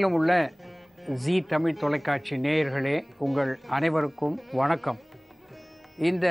உலகெங்கிலும் உள்ள ஜி தமிழ் தொலைக்காட்சி நேயர்களே உங்கள் அனைவருக்கும் வணக்கம். இந்த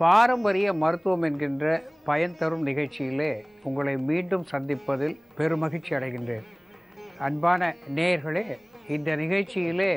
பாரம்பரிய மருத்துவம் என்கின்ற பயன் தரும் நிகழ்ச்சியிலே உங்களை மீண்டும் சந்திப்பதில் பெருமகிழ்ச்சி அடைகின்றேன். அன்பான நேயர்களே இந்த நிகழ்ச்சியிலே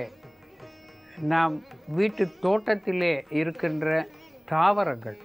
நாம் வீட்டு தோட்டத்திலே இருக்கின்ற தாவரங்கள்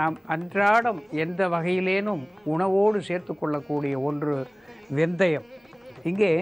நாம் அன்றாடம் எந்த வகையிலேனும் உணவோடு சேர்த்து கொள்ளக்கூடிய ஒன்று வெந்தயம். இங்கே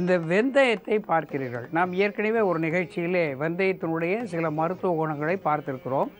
இந்த வெந்தயத்தை பார்க்கிறீர்கள். நாம் ஏற்கனவே ஒரு நிகழ்ச்சியிலே வெந்தயத்தினுடைய சில மருத்துவ குணங்களை பார்த்திருக்கிறோம்.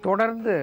தொடர்ந்து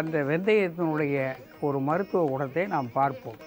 அந்த வெந்தயத்தினுடைய ஒரு மருத்துவ குணத்தை நாம் பார்ப்போம்.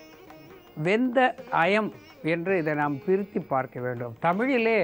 வெந்த அயம் என்று இதை நாம் பிரித்து பார்க்க வேண்டும். தமிழிலே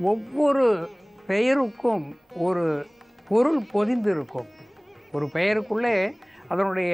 ஒவ்வொரு பெயருக்கும் ஒரு பொருள் பொதிந்திருக்கும். ஒரு பெயருக்குள்ளே அதனுடைய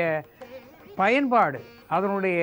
பயன்பாடு அதனுடைய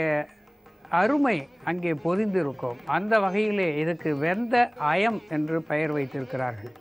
அருமை அங்கே பொதிந்திருக்கும். அந்த வகையிலே இதுக்கு வெந்த அயம் என்று பெயர் வைத்திருக்கிறார்கள்.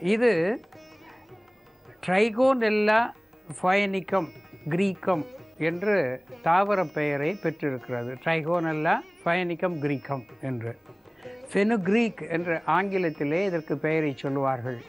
இது ட்ரைகோனெல்லா ஃபயனிக்கம் கிரீக்கம் என்று தாவர பெயரை பெற்றிருக்கிறது. ட்ரைகோனெல்லா ஃபயனிக்கம் கிரீக்கம் என்று. ஃபெனுக்ரீக் என்று ஆங்கிலத்திலே இதற்கு பெயரை சொல்லுவார்கள்.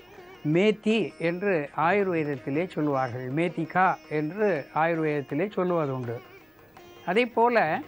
மேத்தி என்று ஆயுர்வேதத்திலே சொல்லுவார்கள். மேத்திகா என்று ஆயுர்வேதத்திலே சொல்லுவதுண்டு. அதே போல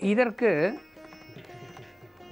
இதற்கு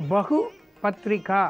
பகு பத்ரிகா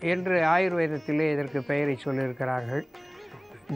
என்று ஆயுர்வேதத்திலே இதற்கு பெயரை சொல்லியிருக்கிறார்கள்.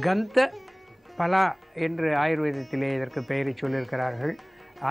கந்த பலா என்று ஆயுர்வேதத்திலே இதற்கு பெயரை சொல்லியிருக்கிறார்கள்.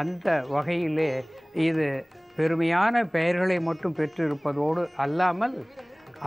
அந்த வகையிலே இது பெருமையான பெயர்களை மட்டும் பெற்றிருப்பதோடு அல்லாமல்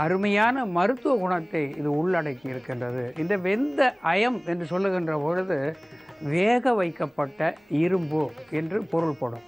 அருமையான மருத்துவ குணத்தை இது உள்ளடக்கி இருக்கின்றது இந்த வெந்த அயம் என்று சொல்லுகின்ற பொழுது வேக வைக்கப்பட்ட இரும்பு என்று பொருள்படும்.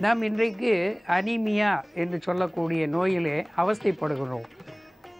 நாம் இன்றைக்கு அனீமியா என்று சொல்லக்கூடிய நோயிலே அவஸ்தைப்படுகிறோம்.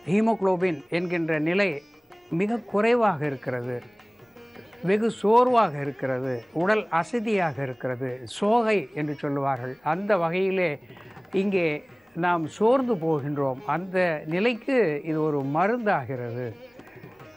ஹீமோகுளோபின் என்கின்ற நிலை மிக குறைவாக இருக்கிறது. வெகு சோர்வாக இருக்கிறது. உடல் அசதியாக இருக்கிறது. சோகை என்று சொல்லுவார்கள். அந்த வகையிலே இங்கே நாம் சோர்ந்து போகின்றோம். அந்த நிலைக்கு இது ஒரு மருந்தாகிறது.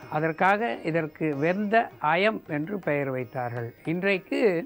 அதற்காக இதற்கு வெந்த அயம் என்று பெயர் வைத்தார்கள். இன்றைக்கு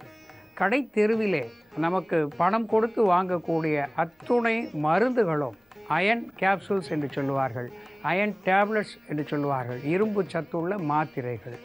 கடை தெருவிலே நமக்கு பணம் கொடுத்து வாங்கக்கூடிய அத்துணை மருந்துகளும் அயன் கேப்சூல்ஸ் என்று சொல்லுவார்கள் அயன் டேப்லெட்ஸ் என்று சொல்லுவார்கள் இரும்பு சத்துள்ள மாத்திரைகள்.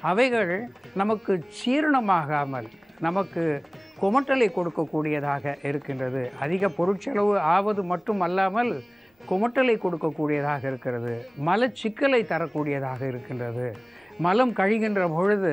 அவைகள் நமக்கு சீரணமாகாமல் நமக்கு குமட்டலை கொடுக்கக்கூடியதாக இருக்கின்றது. அதிக பொருட்செலவு ஆவது மட்டும் அல்லாமல் குமட்டலை கொடுக்கக்கூடியதாக இருக்கிறது. மலச்சிக்கலை தரக்கூடியதாக இருக்கின்றது. மலம் கழிகின்ற பொழுது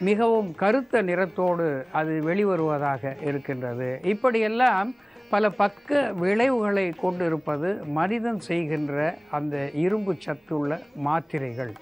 மிகவும் கருத்த நிறத்தோடு அது வெளிவருவதாக இருக்கின்றது. இப்படியெல்லாம் பல பக்க விளைவுகளை கொண்டிருப்பது மனிதன் செய்கின்ற அந்த இரும்பு சத்துள்ள மாத்திரைகள்.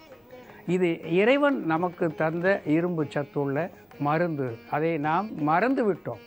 இது இறைவன் நமக்கு தந்த இரும்பு சத்துள்ள மருந்து. அதை நாம் மறந்துவிட்டோம்.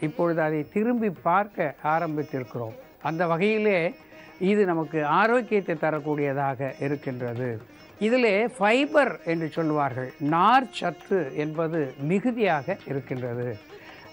இப்பொழுது அதை திரும்பி பார்க்க ஆரம்பித்திருக்கிறோம். அந்த வகையிலே இது நமக்கு ஆரோக்கியத்தை தரக்கூடியதாக இருக்கின்றது. இதிலே ஃபைபர் என்று சொல்லுவார்கள். நார் சத்து என்பது மிகுதியாக இருக்கின்றது.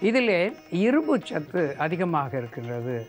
இதிலே இரும்பு சத்து அதிகமாக இருக்கின்றது.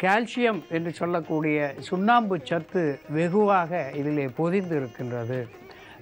கால்சியம் என்று சொல்லக்கூடிய சுண்ணாம்பு சத்து வெகுவாக இதிலே பொதிந்து இருக்கின்றது.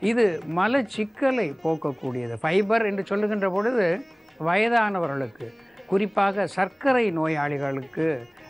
இது மலச்சிக்கலை போக்கக்கூடியது. ஃபைபர் என்று சொல்லுகின்ற பொழுது வயதானவர்களுக்கு குறிப்பாக சர்க்கரை நோயாளிகளுக்கு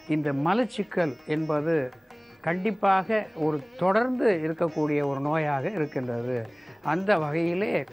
இந்த மலச்சிக்கல் என்பது கண்டிப்பாக ஒரு தொடர்ந்து இருக்கக்கூடிய ஒரு நோயாக இருக்கின்றது. அந்த வகையிலே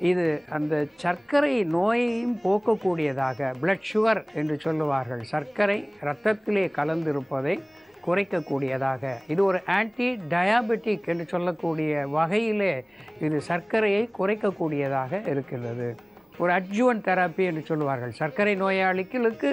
இது அந்த சர்க்கரை நோயையும் போக்கக்கூடியதாக பிளட் சுகர் என்று சொல்லுவார்கள். சர்க்கரை இரத்தத்திலே கலந்திருப்பதை குறைக்கக்கூடியதாக. இது ஒரு ஆன்டி டயாபெட்டிக் என்று சொல்லக்கூடிய வகையிலே இது சர்க்கரையை குறைக்கக்கூடியதாக இருக்கின்றது. ஒரு அட்ஜுவன் தெரப்பி என்று சொல்லுவார்கள். சர்க்கரை நோயாளிகளுக்கு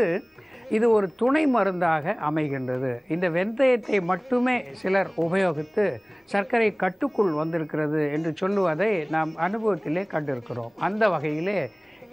இது ஒரு துணை மருந்தாக அமைகின்றது. இந்த வெந்தயத்தை மட்டுமே சிலர் உபயோகித்து சர்க்கரை கட்டுக்குள் வந்திருக்கிறது என்று சொல்லுவதை நாம் அனுபவத்திலே கண்டிருக்கிறோம். அந்த வகையிலே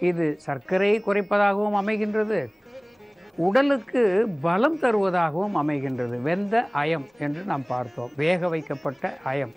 இது சர்க்கரையை குறைப்பதாகவும் அமைகின்றது. உடலுக்கு பலம் தருவதாகவும் அமைகின்றது. வெந்த அயம் என்று நாம் பார்த்தோம். வேக வைக்கப்பட்ட அயம்.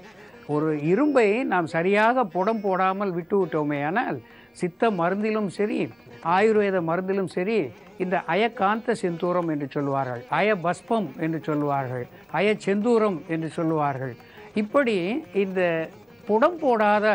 ஒரு இரும்பை நாம் சரியாக புடம் போடாமல் விட்டு விட்டோமேயானால் சித்த மருந்திலும் சரி ஆயுர்வேத மருந்திலும் சரி இந்த அயக்காந்த செந்தூரம் என்று சொல்வார்கள் அய பஸ்பம் என்று சொல்வார்கள் அய செந்தூரம் என்று சொல்லுவார்கள் இப்படி இந்த புடம் போடாத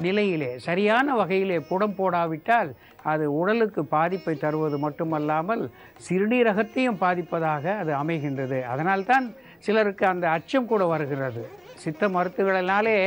நிலையிலே சரியான வகையிலே புடம் போடாவிட்டால் அது உடலுக்கு பாதிப்பை தருவது மட்டுமல்லாமல் சிறுநீரகத்தையும் பாதிப்பதாக அது அமைகின்றது. அதனால்தான் சிலருக்கு அந்த அச்சம் கூட வருகிறது. சித்த மருத்துவங்களினாலே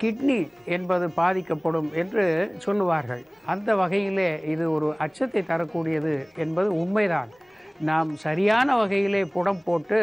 கிட்னி என்பது பாதிக்கப்படும் என்று சொல்லுவார்கள். அந்த வகையிலே இது ஒரு அச்சத்தை தரக்கூடியது என்பது உண்மைதான். நாம் சரியான வகையிலே புடம் போட்டு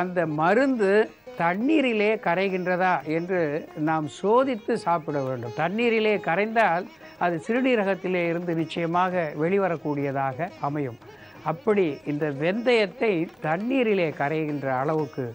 அந்த மருந்து தண்ணீரிலே கரைகின்றதா என்று நாம் சோதித்து சாப்பிட வேண்டும். தண்ணீரிலே கரைந்தால் அது சிறுநீரகத்திலே இருந்து நிச்சயமாக வெளிவரக்கூடியதாக அமையும். அப்படி இந்த வெந்தயத்தை தண்ணீரிலே கரைகின்ற அளவுக்கு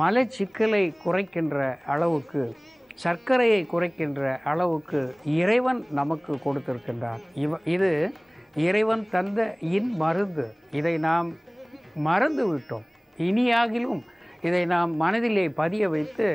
மலச்சிக்கலை குறைக்கின்ற அளவுக்கு சர்க்கரையை குறைக்கின்ற அளவுக்கு இறைவன் நமக்கு கொடுத்திருக்கின்றார் இவ இது இறைவன் தந்த இன் மருந்து. இதை நாம் மறந்து விட்டோம். இனியாகிலும் இதை நாம் மனதிலே பதிய வைத்து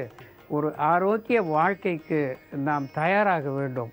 ஒரு ஆரோக்கிய வாழ்க்கைக்கு நாம் தயாராக வேண்டும்.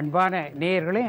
அன்பான நேயர்களே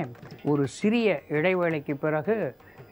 ஒரு சிறிய இடைவேளைக்கு பிறகு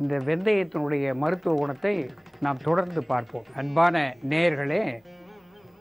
இந்த வெந்தயத்தினுடைய மருத்துவ குணத்தை நாம் தொடர்ந்து பார்ப்போம். அன்பான நேயர்களே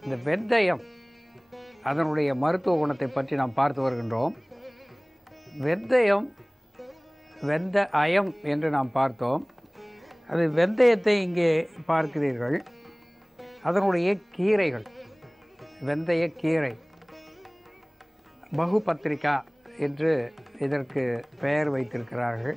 இந்த வெந்தயம் அதனுடைய மருத்துவ குணத்தை பற்றி நாம் பார்த்து வருகின்றோம். வெந்தயம் வெந்த அயம் என்று நாம் பார்த்தோம். அது வெந்தயத்தை இங்கே பார்க்கிறீர்கள். அதனுடைய கீரைகள் வெந்தய கீரை பகுபத்திரிகா என்று இதற்கு பெயர் வைத்திருக்கிறார்கள்.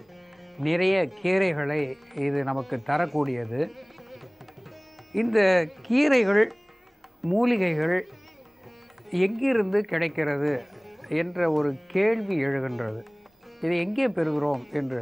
நிறைய கீரைகளை இது நமக்கு தரக்கூடியது. இந்த கீரைகள் மூலிகைகள் எங்கிருந்து கிடைக்கிறது என்ற ஒரு கேள்வி எழுகின்றது. இதை எங்கே பெறுகிறோம் என்று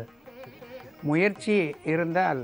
முயற்சி இருந்தால்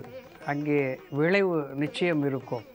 அங்கே விளைவு நிச்சயம் இருக்கும்.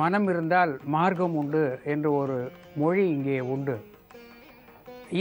மனம் இருந்தால் மார்க்கம் உண்டு என்ற ஒரு மொழி இங்கே உண்டு.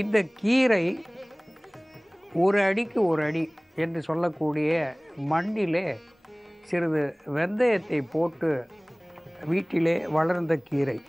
இந்த கீரை ஒரு அடிக்கு ஒரு அடி என்று சொல்லக்கூடிய மண்ணிலே சிறிது வெந்தயத்தை போட்டு வீட்டிலே வளர்ந்த கீரை.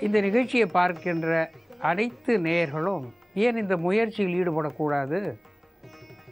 இந்த நிகழ்ச்சியை பார்க்கின்ற அனைத்து நேயர்களும் ஏன் இந்த முயற்சியில் ஈடுபடக்கூடாது?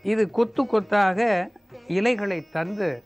இது கொத்து கொத்தாக இலைகளை தந்து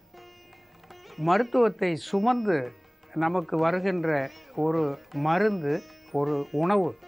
மருத்துவத்தை சுமந்து நமக்கு வருகின்ற ஒரு மருந்து ஒரு உணவு.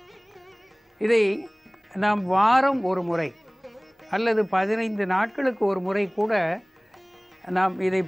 இதை நாம் வாரம் ஒரு முறை அல்லது பதினைந்து நாட்களுக்கு ஒரு முறை கூட நாம் இதை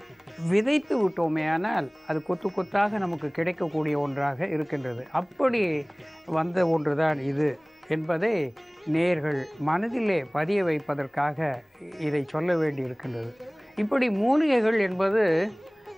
விதைத்து விட்டோமே ஆனால் அது கொத்து கொத்தாக நமக்கு கிடைக்கக்கூடிய ஒன்றாக இருக்கின்றது. அப்படி வந்த ஒன்றுதான் இது என்பதை நேர்கள் மனதிலே பதிய வைப்பதற்காக இதை சொல்ல வேண்டி இருக்கின்றது இப்படி மூலிகைகள் என்பது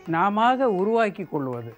நாம உருவாக்கி கொள்வது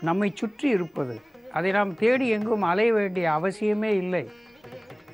நம்மை சுற்றி இருப்பது அதை நாம் தேடி எங்கும் அலைய வேண்டிய அவசியமே இல்லை.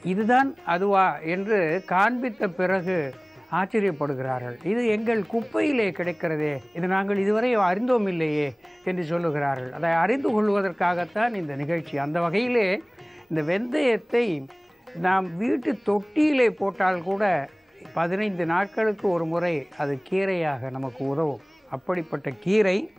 இதுதான் அதுவா என்று காண்பித்த பிறகு ஆச்சரியப்படுகிறார்கள். இது எங்கள் குப்பையிலே கிடைக்கிறதே. இது நாங்கள் இதுவரை அறிந்தோம் இல்லையே என்று சொல்லுகிறார்கள். அதை அறிந்து கொள்வதற்காகத்தான் இந்த நிகழ்ச்சி. அந்த வகையிலே இந்த வெந்தயத்தை நாம் வீட்டு தொட்டியிலே போட்டால் கூட பதினைந்து நாட்களுக்கு ஒரு முறை அது கீரையாக நமக்கு உதவும். அப்படிப்பட்ட கீரை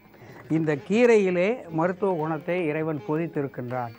இந்த கீரையிலே மருத்துவ குணத்தை இறைவன் பொதித்திருக்கின்றான்.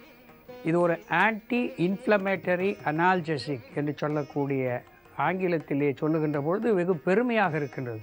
இது ஒரு ஆன்டி இன்ஃப்ளமேட்டரி அனால்ஜெசிக் என்று சொல்லக்கூடிய ஆங்கிலத்திலே சொல்லுகின்ற பொழுது வெகு பெருமையாக இருக்கின்றது.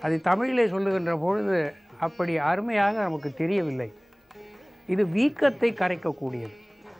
அது தமிழிலே சொல்லுகின்ற பொழுது அப்படி அருமையாக நமக்கு தெரியவில்லை. இது வீக்கத்தை கரைக்கக்கூடியது.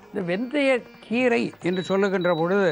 இந்த வெந்தய கீரை என்று சொல்லுகின்ற பொழுது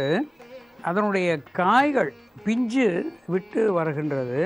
அதனுடைய காய்கள் பிஞ்சு விட்டு வருகின்றது.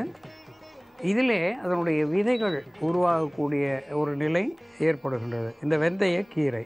இதிலே அதனுடைய விதைகள் உருவாகக்கூடிய ஒரு நிலை ஏற்படுகின்றது. இந்த வெந்தய கீரை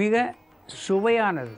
மிக சுவையானது.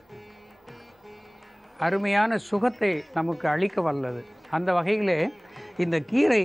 அருமையான சுகத்தை நமக்கு அளிக்க வல்லது. அந்த வகையிலே இந்த கீரை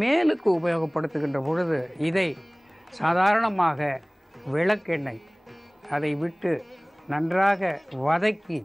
மேலுக்கு உபயோகப்படுத்துகின்ற பொழுது இதை சாதாரணமாக விளக்கெண்ணெய் அதை விட்டு நன்றாக வதக்கி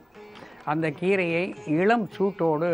அந்த கீரையை இளம் சூட்டோடு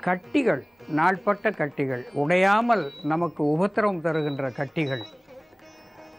கட்டிகள் நாள்பட்ட கட்டிகள் உடையாமல் நமக்கு உபத்திரவம் தருகின்ற கட்டிகள்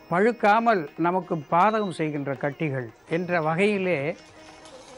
பழுக்காமல் நமக்கு பாதகம் செய்கின்ற கட்டிகள் என்ற வகையிலே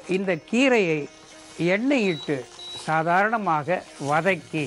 இந்த கீரையை எண்ணெய் இட்டு சாதாரணமாக வதக்கி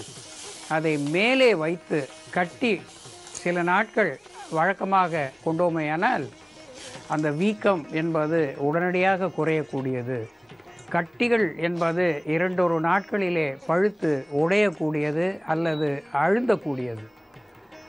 அதை மேலே வைத்து கட்டி சில நாட்கள் வழக்கமாக கொண்டோமேயானால் அந்த வீக்கம் என்பது உடனடியாக குறையக்கூடியது. கட்டிகள் என்பது இரண்டொரு நாட்களிலே பழுத்து உடையக்கூடியது அல்லது அழுந்தக்கூடியது.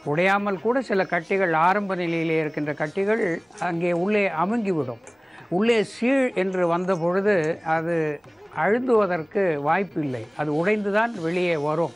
உடையாமல் கூட சில கட்டிகள் ஆரம்ப நிலையிலே இருக்கின்ற கட்டிகள் அங்கே உள்ளே அமுங்கிவிடும். உள்ளே சீழ் என்று வந்த பொழுது அது அழுந்துவதற்கு வாய்ப்பில்லை. அது உடைந்து தான் வெளியே வரும்.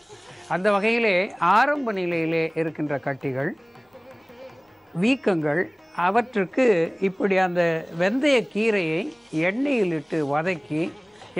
அந்த வகையிலே ஆரம்ப நிலையிலே இருக்கின்ற கட்டிகள் வீக்கங்கள் அவற்றுக்கு இப்படி அந்த வெந்தய கீரையை எண்ணெயில் இட்டு வதக்கி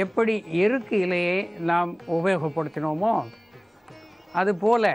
எப்படி எருக்கு இலையை நாம் உபயோகப்படுத்தினோமோ அதுபோல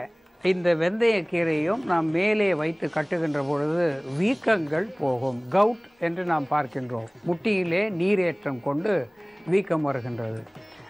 இந்த வெந்தய கீரையும் நாம் மேலே வைத்து கட்டுகின்ற பொழுது வீக்கங்கள் போகும். கவுட் என்று நாம் பார்க்கின்றோம். முட்டியிலே நீரேற்றம் கொண்டு வீக்கம் வருகின்றது.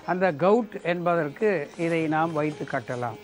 அந்த கவுட் என்பதற்கு இதை நாம் வைத்து கட்டலாம்.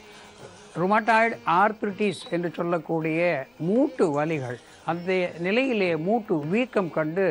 ருமட்டாய்டு ஆர்த்ரிட்டிஸ் என்று சொல்லக்கூடிய மூட்டு வலிகள் அந்த நிலையிலே மூட்டு வீக்கம் கண்டு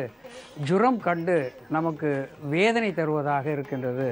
ஜுரம் கண்டு நமக்கு வேதனை தருவதாக இருக்கின்றது.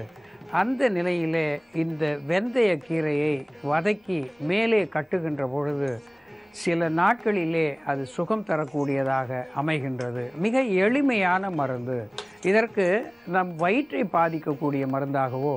அந்த நிலையிலே இந்த வெந்தய கீரையை வதக்கி மேலே கட்டுகின்ற பொழுது சில நாட்களிலே அது சுகம் தரக்கூடியதாக அமைகின்றது. மிக எளிமையான மருந்து. இதற்கு நம் வயிற்றை பாதிக்கக்கூடிய மருந்தாகவோ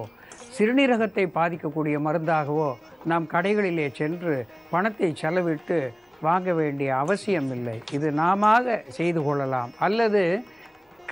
சிறுநீரகத்தை பாதிக்கக்கூடிய மருந்தாகவோ நாம் கடைகளிலே சென்று பணத்தை செலவிட்டு வாங்க வேண்டிய அவசியம் இல்லை இது நாம செய்து கொள்ளலாம். அல்லது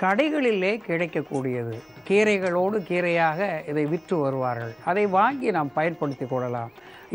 கடைகளிலே கிடைக்கக்கூடியது. கீரைகளோடு கீரையாக இதை விற்று வருவார்கள். அதை வாங்கி நாம் பயன்படுத்தி கொள்ளலாம்.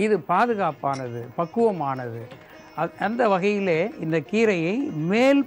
இது பாதுகாப்பானது பக்குவமானது. அந்த வகையிலே இந்த கீரையை மேல்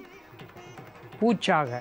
பூச்சாக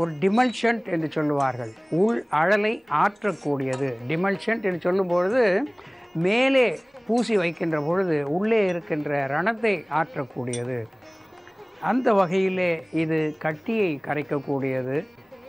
ஒரு டிமல்ஷன்ட் என்று சொல்லுவார்கள். உள் அழலை ஆற்றக்கூடியது. டிமல்ஷன்ட் என்று சொல்லும்பொழுது மேலே பூசி வைக்கின்ற பொழுது உள்ளே இருக்கின்ற ரணத்தை ஆற்றக்கூடியது. அந்த வகையிலே இது கட்டியை கரைக்கக்கூடியது.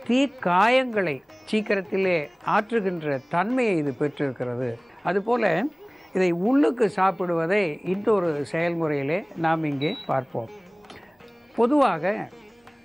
தீக்காயங்களை சீக்கிரத்திலே ஆற்றுகின்ற தன்மையை இது பெற்றிருக்கிறது. அதுபோல் இதை உள்ளுக்கு சாப்பிடுவதை இன்னொரு செயல்முறையிலே நாம் இங்கே பார்ப்போம். பொதுவாக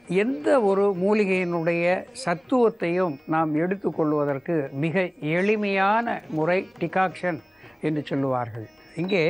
எந்த ஒரு மூலிகையினுடைய சத்துவத்தையும் நாம் எடுத்துக்கொள்வதற்கு மிக எளிமையான முறை டிகாக்ஷன் என்று சொல்லுவார்கள். இங்கே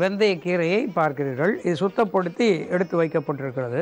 வெந்தய கீரையை பார்க்கிறீர்கள். இது சுத்தப்படுத்தி எடுத்து வைக்கப்பட்டிருக்கிறது.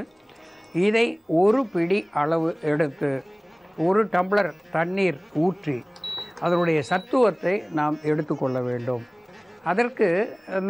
இதை ஒரு பிடி அளவு எடுத்து ஒரு டம்ளர் தண்ணீர் ஊற்றி அதனுடைய சத்துவத்தை நாம் எடுத்துக்கொள்ள வேண்டும். அதற்கு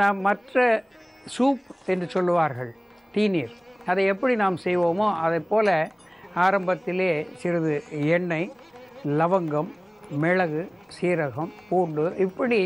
நாம் மற்ற சூப் என்று சொல்லுவார்கள் தீநீர் அதை எப்படி நாம் செய்வோமோ அதைப் போல ஆரம்பத்திலே சிறிது எண்ணெய் லவங்கம் மிளகு சீரகம் பூண்டு இப்படி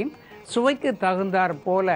சுவைக்கு தகுந்தாற் போல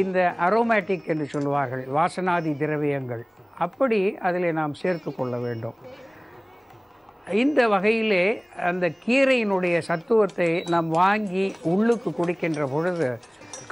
இந்த அரோமேட்டிக் என்று சொல்வார்கள் வாசனாதி திரவியங்கள். அப்படி அதில் நாம் சேர்த்து கொள்ள வேண்டும். இந்த வகையிலே அந்த கீரையினுடைய சத்துவத்தை நாம் வாங்கி உள்ளுக்கு குடிக்கின்ற பொழுது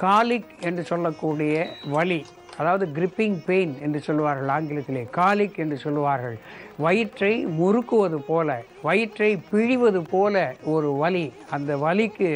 காலிக் என்று சொல்லக்கூடிய வலி அதாவது கிரிப்பிங் பெயின் என்று சொல்லுவார்கள் ஆங்கிலத்திலே காலிக் என்று சொல்லுவார்கள் வயிற்றை முறுக்குவது போல வயிற்றை பிழிவது போல ஒரு வலி அந்த வலிக்கு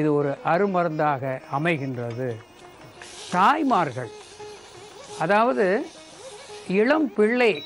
இது ஒரு அருமருந்தாக அமைகின்றது. தாய்மார்கள். அதாவது இளம் பிள்ளை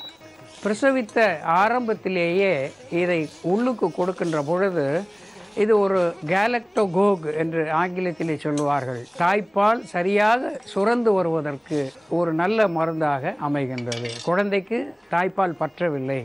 பிரசவித்த ஆரம்பத்திலேயே இதை உள்ளுக்கு கொடுக்கின்ற பொழுது இது ஒரு கேலக்டோகோக் என்று ஆங்கிலத்திலே சொல்லுவார்கள். தாய்ப்பால் சரியாக சுரந்து வருவதற்கு ஒரு நல்ல மருந்தாக அமைகின்றது. குழந்தைக்கு தாய்ப்பால் பற்றவில்லை.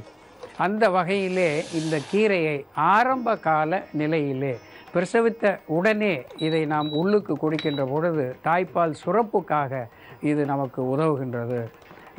அந்த வகையிலே இந்த கீரையை ஆரம்ப கால நிலையிலே பிரசவித்த உடனே இதை நாம் உள்ளுக்கு குடிக்கின்ற பொழுது தாய்ப்பால் சுரப்புக்காக இது நமக்கு உதவுகின்றது.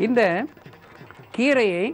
இந்த கீரையை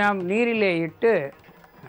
நாம் நீரிலே இட்டு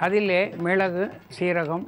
அதிலே மிளகு சீரகம்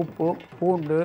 உப்பு பூண்டு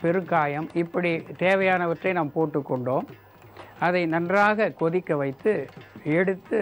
பெருக்காயம் இப்படி தேவையானவற்றை நாம் போட்டுக்கொண்டோம். அதை நன்றாக கொதிக்க வைத்து எடுத்து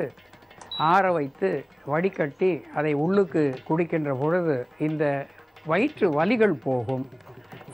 ஆற வைத்து வடிகட்டி அதை உள்ளுக்கு குடிக்கின்ற பொழுது இந்த வயிற்று வலிகள் போகும்.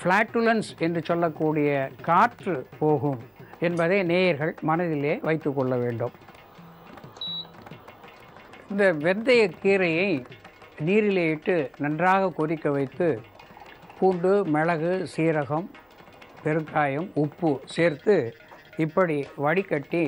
ஃப்ளாட்டுலன்ஸ் என்று சொல்லக்கூடிய காற்று போகும் என்பதை நேயர்கள் மனதிலே வைத்து கொள்ள வேண்டும். இந்த வெந்தய கீரையை நீரிலே இட்டு நன்றாக கொதிக்க வைத்து பூண்டு மிளகு சீரகம் பெருக்காயம் உப்பு சேர்த்து இப்படி வடிகட்டி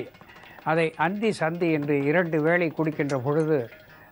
அதை அந்தி சந்தி என்று இரண்டு வேளை குடிக்கின்ற பொழுது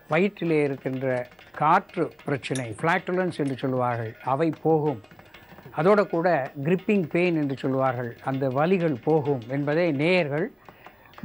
வயிற்றிலே இருக்கின்ற காற்று பிரச்சனை ஃப்ளாட்டுலன்ஸ் என்று சொல்லுவார்கள் அவை போகும். அதோட கூட கிரிப்பிங் பெயின் என்று சொல்லுவார்கள் அந்த வலிகள் போகும் என்பதை நேயர்கள்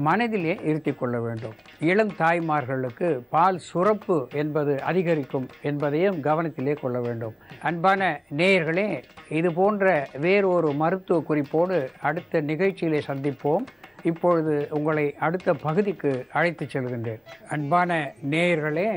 மனதிலே இருத்தி கொள்ள வேண்டும். இளம் தாய்மார்களுக்கு பால் சுரப்பு என்பது அதிகரிக்கும் என்பதையும் கவனத்திலே கொள்ள வேண்டும். அன்பான நேயர்களே இது போன்ற வேறொரு மருத்துவ குறிப்போடு அடுத்த நிகழ்ச்சியிலே சந்திப்போம். இப்பொழுது உங்களை அடுத்த பகுதிக்கு அழைத்துச் செல்கின்றேன். அன்பான நேயர்களே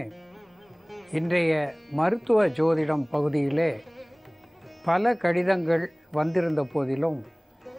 இன்றைய மருத்துவ ஜோதிடம் பகுதியிலே பல கடிதங்கள் வந்திருந்த போதிலும்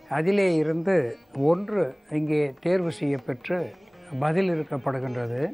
அதிலே இருந்து ஒன்று இங்கே தேர்வு செய்யப்பெற்று பதில் இருக்கப்படுகின்றது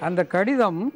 அந்த கடிதம்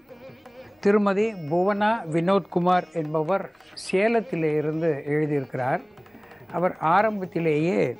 திருமதி புவனா வினோத்குமார் என்பவர் சேலத்திலே இருந்து எழுதியிருக்கிறார். அவர் ஆரம்பத்திலேயே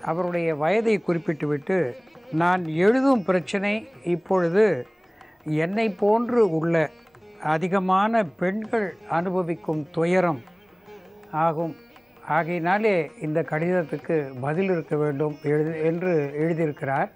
அவருடைய வயதை குறிப்பிட்டுவிட்டு நான் எழுதும் பிரச்சனை இப்பொழுது என்னை போன்று உள்ள அதிகமான பெண்கள் அனுபவிக்கும் துயரம் ஆகும். ஆகையினாலே இந்த கடிதத்துக்கு பதில் இருக்க வேண்டும் எழுது என்று எழுதியிருக்கிறார்.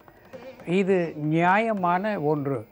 இது நியாயமான ஒன்று.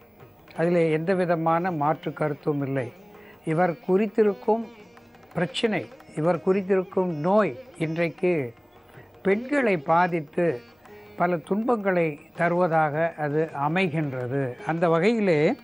அதில் எந்த விதமான மாற்று கருத்தும் இல்லை. இவர் குறித்திருக்கும் பிரச்சனை இவர் குறித்திருக்கும் நோய் இன்றைக்கு பெண்களை பாதித்து பல துன்பங்களை தருவதாக அது அமைகின்றது. அந்த வகையிலே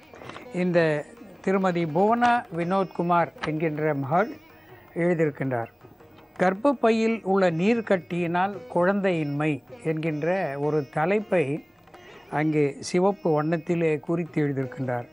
இந்த திருமதி புவனா வினோத்குமார் என்கின்ற மகள் எழுதியிருக்கின்றார். கர்ப்பப்பையில் உள்ள நீர்க்கட்டியினால் குழந்தையின்மை என்கின்ற ஒரு தலைப்பை அங்கே சிவப்பு வண்ணத்திலே குறித்து எழுதியிருக்கின்றார்.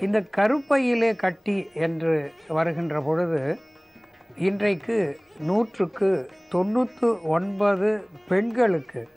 இந்த கருப்பையிலே கட்டி என்று வருகின்ற பொழுது இன்றைக்கு நூற்றுக்கு தொண்ணூற்று ஒன்பது பெண்களுக்கு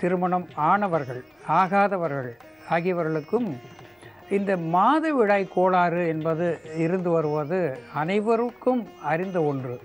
திருமணம் ஆனவர்கள் ஆகாதவர்கள் ஆகியவர்களுக்கும் இந்த மாதவிடாய் கோளாறு என்பது இருந்து வருவது அனைவருக்கும் அறிந்த ஒன்று.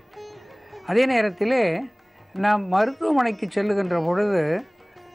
அதே நேரத்திலே நாம் மருத்துவமனைக்கு செல்லுகின்ற பொழுது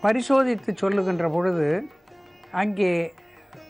பரிசோதித்து சொல்லுகின்ற பொழுது அங்கே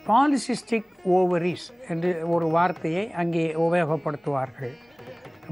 பாலிசிஸ்டிக் ஓவரிஸ் என்று ஒரு வார்த்தையை அங்கே உபயோகப்படுத்துவார்கள்.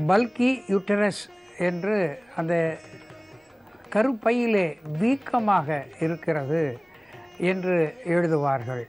பல்கி யூட்டரஸ் என்று அந்த கருப்பையிலே வீக்கமாக இருக்கிறது என்று எழுதுவார்கள்.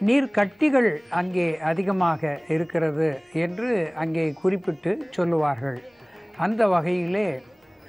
நீர் கட்டிகள் அங்கே அதிகமாக இருக்கிறது என்று அங்கே குறிப்பிட்டு சொல்லுவார்கள். அந்த வகையிலே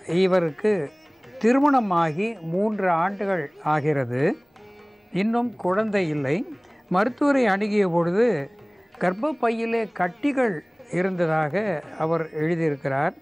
இவருக்கு திருமணமாகி மூன்று ஆண்டுகள் ஆகிறது. இன்னும் குழந்தை இல்லை. மருத்துவரை அணுகிய பொழுது கர்ப்பப்பையிலே கட்டிகள் இருந்ததாக அவர் எழுதியிருக்கிறார்.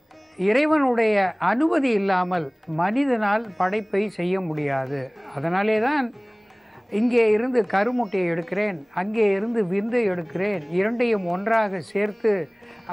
இறைவனுடைய அனுமதி இல்லாமல் மனிதனால் படைப்பை செய்ய முடியாது. அதனாலே தான் இங்கே இருந்து கருமுட்டையை எடுக்கிறேன் அங்கே இருந்து விந்தை எடுக்கிறேன் இரண்டையும் ஒன்றாக சேர்த்து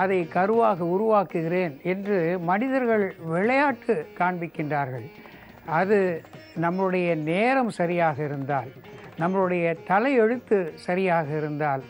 அதை கருவாக உருவாக்குகிறேன் என்று மனிதர்கள் விளையாட்டு காண்பிக்கின்றார்கள். அது நம்மளுடைய நேரம் சரியாக இருந்தால் நம்மளுடைய தலையெழுத்து சரியாக இருந்தால்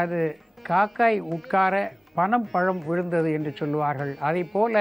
அது காக்காய் உட்கார பணம் பழம் விழுந்தது என்று சொல்லுவார்கள். அதை போல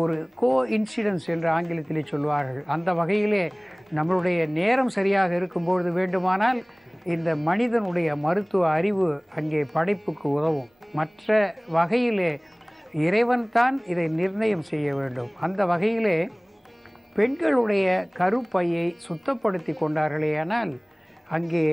ஒரு கோ இன்சிடென்ஸ் என்று ஆங்கிலத்திலே சொல்லுவார்கள். அந்த வகையிலே நம்மளுடைய நேரம் சரியாக இருக்கும்பொழுது வேண்டுமானால் இந்த மனிதனுடைய மருத்துவ அறிவு அங்கே படைப்புக்கு உதவும். மற்ற வகையிலே இறைவன்தான் இதை நிர்ணயம் செய்ய வேண்டும். அந்த வகையிலே பெண்களுடைய கருப்பையை சுத்தப்படுத்தி கொண்டார்களேயானால் அங்கே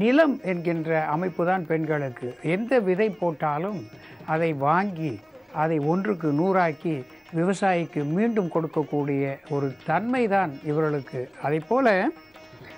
நிலம் என்கின்ற அமைப்பு தான் பெண்களுக்கு. எந்த விதை போட்டாலும் அதை வாங்கி அதை ஒன்றுக்கு நூறாக்கி விவசாயிக்கு மீண்டும் கொடுக்கக்கூடிய ஒரு தன்மை தான் இவர்களுக்கு. அதை போல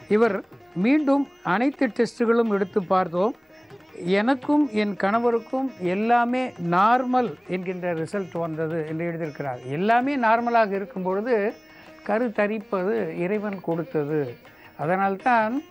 இவர் மீண்டும் அனைத்து டெஸ்ட்டுகளும் எடுத்து பார்த்தோம். எனக்கும் என் கணவருக்கும் எல்லாமே நார்மல் என்கின்ற ரிசல்ட் வந்தது என்று எழுதியிருக்கிறார். எல்லாமே நார்மலாக இருக்கும் பொழுது கரு தரிப்பது இறைவன் கொடுத்தது. அதனால்தான்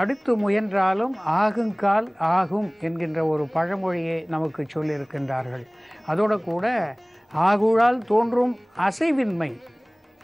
அடுத்து முயன்றாலும் ஆகுங்கால் ஆகும் என்கின்ற ஒரு பழமொழியை நமக்கு சொல்லியிருக்கின்றார்கள். அதோட கூட ஆகுழால் தோன்றும் அசைவின்மை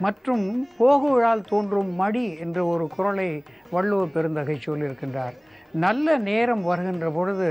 மற்றும் போகுழால் தோன்றும் மடி என்ற ஒரு குரலை வள்ளுவ பெருந்தகை சொல்லியிருக்கின்றார். நல்ல நேரம் வருகின்ற பொழுது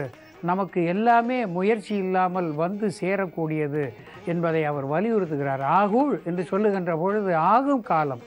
நமக்கு எல்லாமே முயற்சி இல்லாமல் வந்து சேரக்கூடியது என்பதை அவர் வலியுறுத்துகிறார். ஆகுள் என்று சொல்லுகின்ற பொழுது ஆகும் காலம்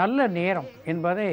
நல்ல நேரம் என்பதை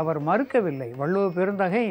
அவர் மறுக்கவில்லை. வள்ளுவ பெருந்தகை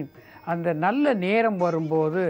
அந்த நல்ல நேரம் வரும்போது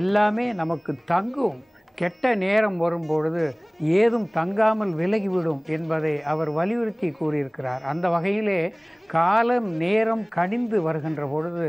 எல்லாமே நமக்கு தங்கும். கெட்ட நேரம் வரும்பொழுது ஏதும் தங்காமல் விலகிவிடும் என்பதை அவர் வலியுறுத்தி கூறியிருக்கிறார். அந்த வகையிலே காலம் நேரம் கணிந்து வருகின்ற பொழுது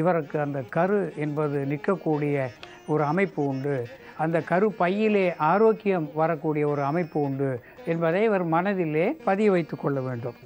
இவருக்கு அந்த கரு என்பது நிற்கக்கூடிய ஒரு அமைப்பு உண்டு. அந்த கரு பையிலே ஆரோக்கியம் வரக்கூடிய ஒரு அமைப்பு உண்டு என்பதை இவர் மனதிலே பதிய வைத்து கொள்ள வேண்டும்.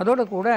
அதோடு கூட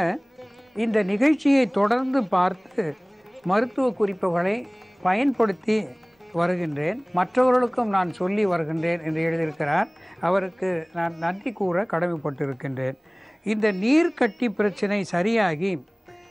இந்த நிகழ்ச்சியை தொடர்ந்து பார்த்து மருத்துவ குறிப்புகளை பயன்படுத்தி வருகின்றேன். மற்றவர்களுக்கும் நான் சொல்லி வருகின்றேன் என்று எழுதியிருக்கிறார். அவருக்கு நான் நன்றி கூற கடமைப்பட்டிருக்கின்றேன். இந்த நீர்க்கட்டி பிரச்சனை சரியாகி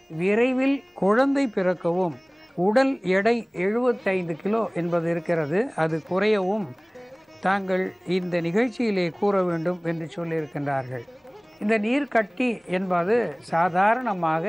விரைவில் குழந்தை பிறக்கவும் உடல் எடை எழுபத்தைந்து கிலோ என்பது இருக்கிறது. அது குறையவும் தாங்கள் இந்த நிகழ்ச்சியிலே கூற வேண்டும் என்று சொல்லியிருக்கின்றார்கள். இந்த நீர்க்கட்டி என்பது சாதாரணமாக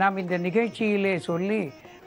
நாம் இந்த நிகழ்ச்சியிலே சொல்லி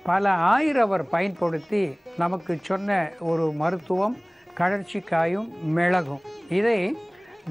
பல ஆயிரவர் பயன்படுத்தி நமக்கு சொன்ன ஒரு மருத்துவம் கழற்சிக்காயும் மிளகும். இதை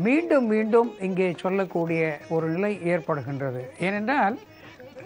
மீண்டும் மீண்டும் இங்கே சொல்லக்கூடிய ஒரு நிலை ஏற்படுகின்றது. ஏனென்றால்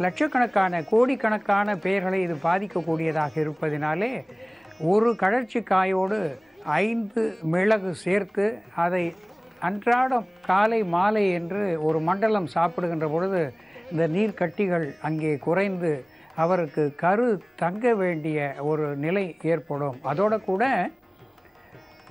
லட்சக்கணக்கான கோடிக்கணக்கான பெயர்களை இது பாதிக்கக்கூடியதாக இருப்பதினாலே ஒரு கழற்சிக்காயோடு ஐந்து மிளகு சேர்த்து அதை அன்றாடம் காலை மாலை என்று ஒரு மண்டலம் சாப்பிடுகின்ற பொழுது இந்த நீர்க்கட்டிகள் அங்கே குறைந்து அவருக்கு கரு தங்க வேண்டிய ஒரு நிலை ஏற்படும். அதோட கூட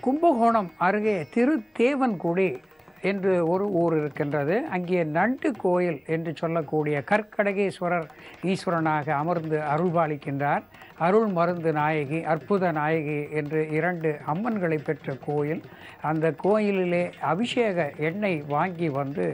கும்பகோணம் அருகே திருத்தேவன்குடி என்று ஒரு ஊர் இருக்கின்றது. அங்கே நண்டு கோயில் என்று சொல்லக்கூடிய கற்கடகேஸ்வரர் ஈஸ்வரனாக அமர்ந்து அருள்பாலிக்கின்றார். அருள் மருந்து நாயகி அற்புத நாயகி என்று இரண்டு அம்மன்களை பெற்ற கோயில். அந்த கோயிலிலே அபிஷேக எண்ணெய் வாங்கி வந்து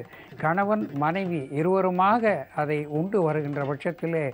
கணவன் மனைவி இருவருமாக அதை உண்டு வருகின்ற பட்சத்திலே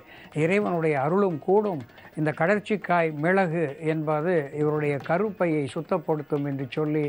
இறைவனுடைய அருளும் கூடும். இந்த கடற்சிக்காய் மிளகு என்பது இவருடைய கருப்பையை சுத்தப்படுத்தும் என்று சொல்லி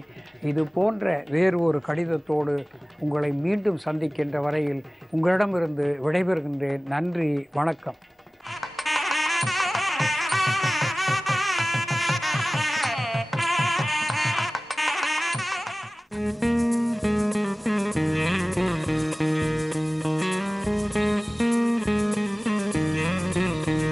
இது போன்ற வேறு ஒரு கடிதத்தோடு உங்களை மீண்டும் சந்திக்கின்ற வரையில் உங்களிடமிருந்து விடைபெறுகின்றேன். நன்றி வணக்கம்.